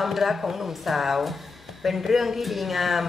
ความรักของหนุ่มสาว เป็นเรื่องที่ดีงาม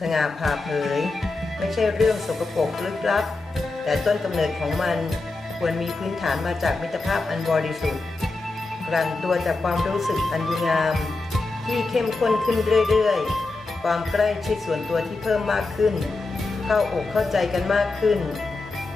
สง่าผ่าเผย ไม่ใช่เรื่องสกปรกลึกลับ แต่ต้นกำเนิดของมันควรมีพื้นฐานมาจากมิตรภาพอันบริสุทธิ์กลั่นตัวจากความรู้สึกอันดีงาม ที่เข้มข้นขึ้นเรื่อยๆ ความใกล้ชิดส่วนตัวที่เพิ่มมากขึ้น เข้าอกเข้าใจกันมากขึ้น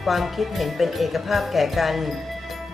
ความคิดเห็นเป็นเอกภาพแก่กัน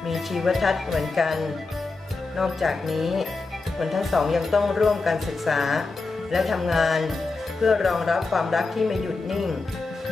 มีชีวทัศน์เหมือนกัน นอกจากนี้ คนทั้งสองยังต้องร่วมกันศึกษา และทำงาน เพื่อรองรับความรักที่ไม่หยุดนิ่ง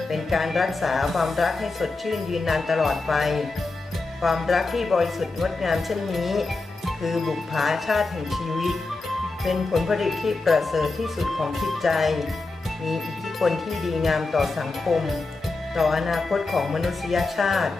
เป็นการรักษาความรักให้สดชื่นยืนนานตลอดไป ความรักที่บริสุทธิ์งดงามเช่นนี้ คือบุพภาชาติแห่งชีวิต เป็นผลผลิตที่ประเสริฐที่สุดของจิตใจ มีอิทธิพลที่ดีงามต่อสังคม ต่ออนาคตของมนุษยชาติ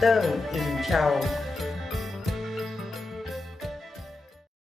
เติ้งอินเชา